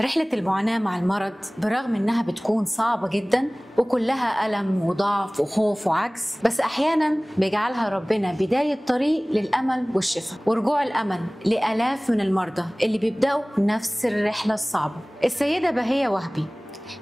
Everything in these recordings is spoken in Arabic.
رحلة المعاناة مع المرض برغم إنها بتكون صعبة جدا وكلها ألم وضعف وخوف وعجز بس أحيانا بيجعلها ربنا بداية طريق للأمل والشفاء ورجوع الأمل لآلاف من المرضى اللي بيبدأوا نفس الرحلة الصعبة. السيدة بهية وهبي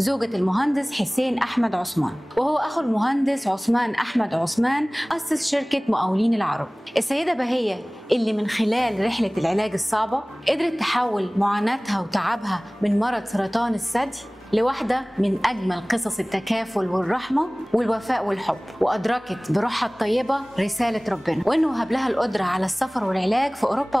زوجة المهندس حسين أحمد عثمان وهو أخو المهندس عثمان أحمد عثمان أسس شركة مقاولين العرب. السيدة بهية اللي من خلال رحلة العلاج الصعبة قدرت تحول معاناتها وتعبها من مرض سرطان الثدي لواحدة من أجمل قصص التكافل والرحمة والوفاء والحب وأدركت بروحها الطيبة رسالة ربنا وإنه وهب لها القدرة على السفر والعلاج في أوروبا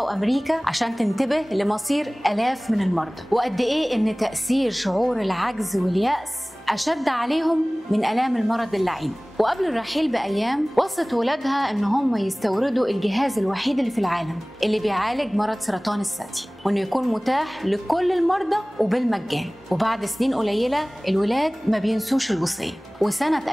وأمريكا عشان تنتبه لمصير آلاف من المرضى. وقد إيه إن تأثير شعور العجز واليأس أشد عليهم من آلام المرض اللعين. وقبل الرحيل بأيام وصت ولادها إن هم يستوردوا الجهاز الوحيد اللي في العالم اللي بيعالج مرض سرطان الثدي. وإنه يكون متاح لكل المرضى وبالمجان. وبعد سنين قليلة الولاد ما بينسوش الوصية. وسنة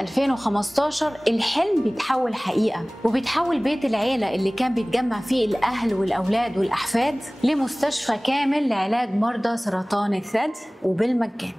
2015 الحلم بيتحول حقيقة. وبيتحول بيت العيلة اللي كان بيتجمع فيه الأهل والأولاد والأحفاد لمستشفى كامل لعلاج مرضى سرطان الثدي وبالمجان.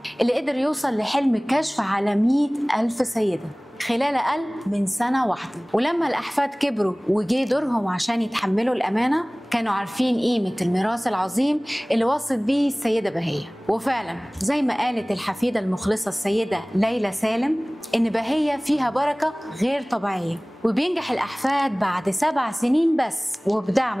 اللي قدر يوصل لحلم كشف على 100 ألف سيدة خلال أقل من سنة واحدة. ولما الأحفاد كبروا وجي دورهم عشان يتحملوا الأمانة كانوا عارفين قيمة الميراث العظيم اللي وصت بيه السيدة بهية. وفعلا زي ما قالت الحفيدة المخلصة السيدة ليلى سالم إن بهية فيها بركة غير طبيعية وبينجح الأحفاد بعد سبع سنين بس وبدعم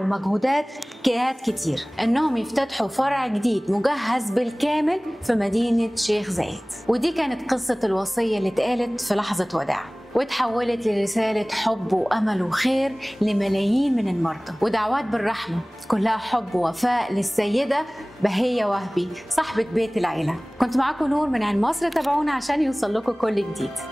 ومجهودات جهات كتير إنهم يفتتحوا فرع جديد مجهز بالكامل في مدينة شيخ زايد. ودي كانت قصة الوصية اللي اتقالت في لحظة وداع وتحولت لرسالة حب وأمل وخير لملايين من المرضى. ودعوات بالرحمة كلها حب ووفاء للسيدة بهية وهبي صاحبة بيت العيلة. كنت معاكم نور من عين مصر تابعونا عشان يوصل لكم كل جديد.